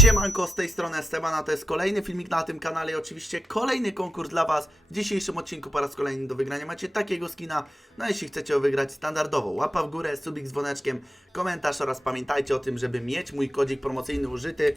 Siemanko, z tej strony Esteban, a to jest kolejny filmik na tym kanale i oczywiście kolejny konkurs dla Was. W dzisiejszym odcinku po raz kolejny do wygrania macie takiego skina. No jeśli chcecie wygrać standardowo, łapa w górę, subik z dzwoneczkiem, komentarz oraz pamiętajcie o tym, żeby mieć mój kodzik promocyjny użyty.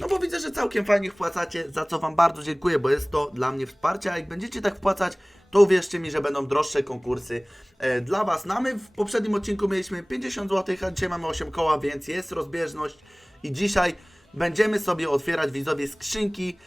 No bo widzę, że całkiem fajnie wpłacacie, za co Wam bardzo dziękuję, bo jest to dla mnie wsparcie, a jak będziecie tak wpłacać, to uwierzcie mi, że będą droższe konkursy e, dla Was. No my w poprzednim odcinku mieliśmy 50 zł, a dzisiaj mamy 8 koła, więc jest rozbieżność i dzisiaj będziemy sobie otwierać widzowie skrzynki.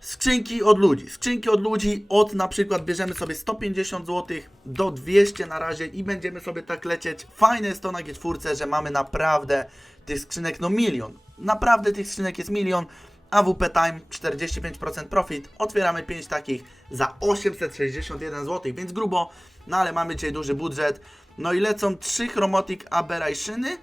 Skrzynki od ludzi. Skrzynki od ludzi od na przykład bierzemy sobie 150 zł do 200 na razie i będziemy sobie tak lecieć. Fajne jest to na G4, że mamy naprawdę tych skrzynek no milion. Naprawdę tych skrzynek jest milion. AWP Time 45% profit. Otwieramy 5 takich za 861 zł, więc grubo, no ale mamy dzisiaj duży budżet. No i lecą 3 Chromatic Aberrationy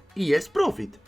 i jest profit.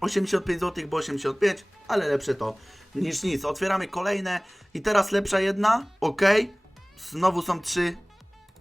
85 zł, bo 85, ale lepsze to niż nic. Otwieramy kolejne i teraz lepsza jedna, ok. Znowu są trzy,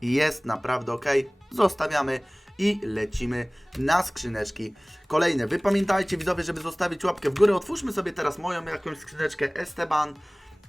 jest naprawdę ok. Zostawiamy i lecimy na skrzyneczki kolejne. Wy pamiętajcie widzowie, żeby zostawić łapkę w górę. Otwórzmy sobie teraz moją jakąś skrzyneczkę Esteban.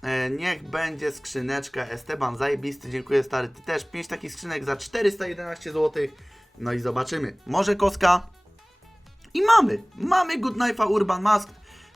E, niech będzie skrzyneczka Esteban, zajebisty, dziękuję stary. Ty też 5 takich skrzynek za 411 zł. No i zobaczymy. Może koska, i mamy, mamy Good Knife'a Urban Mask,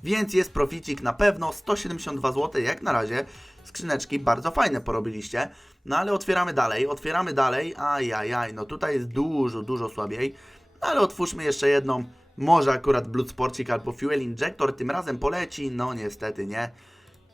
więc jest proficik na pewno, 172 zł jak na razie. Skrzyneczki bardzo fajne porobiliście, no ale otwieramy dalej, otwieramy dalej, ajajaj, no tutaj jest dużo, dużo słabiej, no ale otwórzmy jeszcze jedną, może akurat Bloodsporcik albo Fuel Injector tym razem poleci, no niestety nie,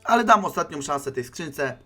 ale dam ostatnią szansę tej skrzynce,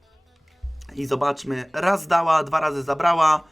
i zobaczmy, raz dała, dwa razy zabrała.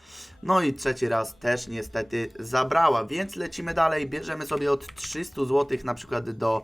No i trzeci raz też niestety zabrała, więc lecimy dalej. Bierzemy sobie od 300 zł na przykład do.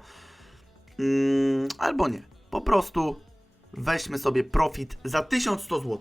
Mm, albo nie. Po prostu weźmy sobie profit za 1100 zł.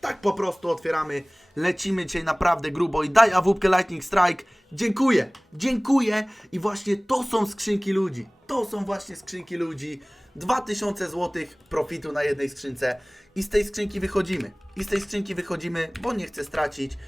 Tak po prostu otwieramy. Lecimy dzisiaj naprawdę grubo i daj AWP Lightning Strike. Dziękuję, dziękuję. I właśnie to są skrzynki ludzi. To są właśnie skrzynki ludzi. 2000 zł profitu na jednej skrzynce. I z tej skrzynki wychodzimy. I z tej skrzynki wychodzimy, bo nie chcę stracić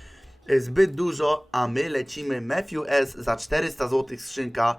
e, zbyt dużo, a my lecimy Matthew S za 400 zł skrzynka.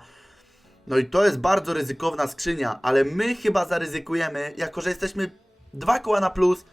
No i to jest bardzo ryzykowna skrzynia, ale my chyba zaryzykujemy, jako że jesteśmy dwa koła na plus,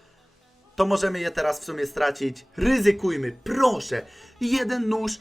to możemy je teraz w sumie stracić. Ryzykujmy, proszę. Jeden nóż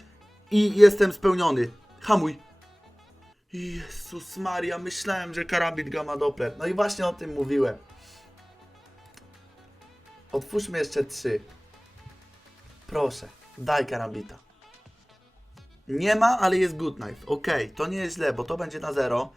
i jestem spełniony. Hamuj. Jezus Maria, myślałem, że karabin gamma Doppler. No i właśnie o tym mówiłem. Otwórzmy jeszcze trzy. Proszę, daj karambita. Nie ma, ale jest good knife. Okej, to nie jest źle, bo to będzie na zero.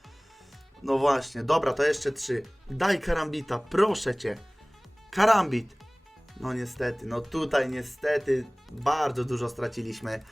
No właśnie, dobra, to jeszcze trzy. Daj karambita, proszę cię. Karambit. No niestety, no tutaj niestety bardzo dużo straciliśmy.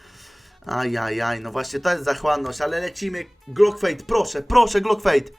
Ajajaj, no właśnie to jest zachłanność, ale lecimy. Glock Fate, proszę, proszę Glock Fate.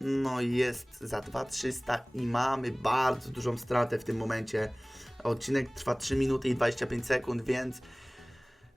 No jest za 2300 i mamy bardzo dużą stratę w tym momencie. Odcinek trwa 3 minuty i 25 sekund, więc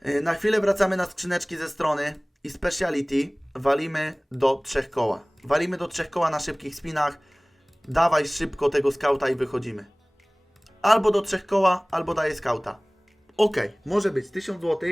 yy, na chwilę wracamy na skrzyneczki ze strony i speciality walimy do trzech koła. Walimy do trzech koła na szybkich spinach. Dawaj szybko tego skauta i wychodzimy. Albo do trzech koła, albo daję skauta. Okej, może być 1000 zł,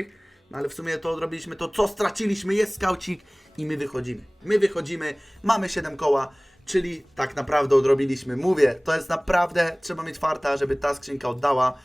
no ale w sumie to odrobiliśmy to, co straciliśmy, jest skaucik i my wychodzimy. My wychodzimy, mamy 7 koła, czyli tak naprawdę odrobiliśmy. Mówię, to jest naprawdę, trzeba mieć farta, żeby ta skrzynka oddała.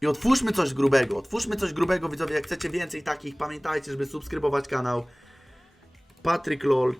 I otwórzmy coś grubego, otwórzmy coś grubego, widzowie, jak chcecie więcej takich, pamiętajcie, żeby subskrybować kanał. Patryk LOL.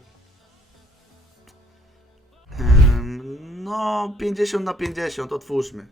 No, 50 na 50, otwórzmy.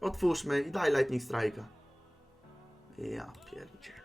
Otwórzmy i daj Lightning Strike'a. Ja pierdzielę.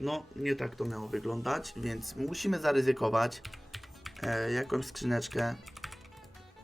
No, nie tak to miało wyglądać, więc musimy zaryzykować e, jakąś skrzyneczkę,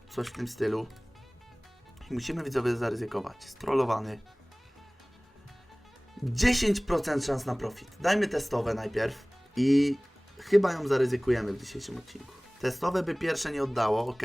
coś w tym stylu. Musimy widzowie zaryzykować. Strollowany. 10% szans na profit. Dajmy testowe najpierw i chyba ją zaryzykujemy w dzisiejszym odcinku. Testowe by pierwsze nie oddało, ok.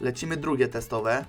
Lecimy drugie testowe.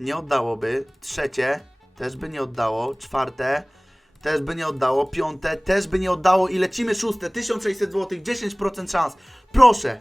Nie oddałoby. Trzecie też by nie oddało. Czwarte też by nie oddało. Piąte też by nie oddało. I lecimy szóste. 1600 zł, 10% szans. Proszę.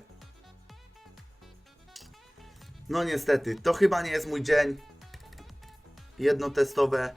No niestety, to chyba nie jest mój dzień. Jedno testowe,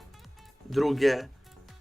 drugie.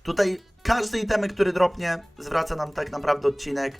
Tutaj Każdy itemek, który dropnie, zwraca nam tak naprawdę odcinek.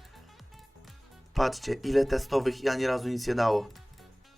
Patrzcie, ile testowych i ani razu nic nie dało.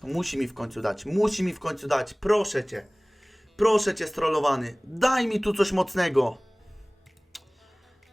Musi mi w końcu dać, musi mi w końcu dać, proszę cię. Proszę cię, strollowany, daj mi tu coś mocnego.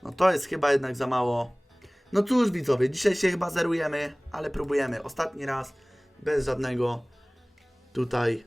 No to jest chyba jednak za mało. No cóż widzowie, dzisiaj się chyba zerujemy, ale próbujemy. Ostatni raz, bez żadnego tutaj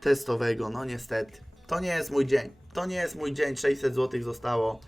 testowego, no niestety. To nie jest mój dzień. To nie jest mój dzień, 600 zł zostało.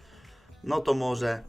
No to może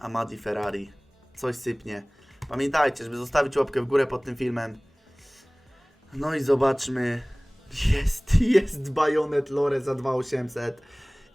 Amadi Ferrari coś sypnie. Pamiętajcie, żeby zostawić łapkę w górę pod tym filmem. No i zobaczmy. Jest, jest bajonet Lore za 2800.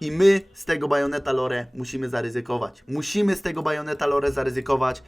I my z tego bajoneta Lore musimy zaryzykować. Musimy z tego bajoneta Lore zaryzykować.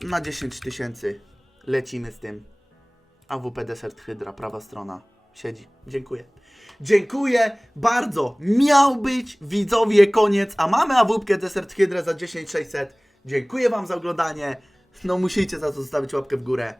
Na 10 tysięcy lecimy z tym. AWP Desert Hydra, prawa strona. Siedzi. Dziękuję. Dziękuję bardzo. Miał być widzowie koniec, a mamy AWP Desert Hydra za 10600. Dziękuję Wam za oglądanie. No musicie za to zostawić łapkę w górę.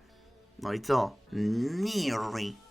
No i co? Niri.